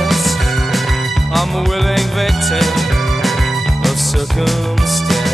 yes, I'm a willing victim of circumstance.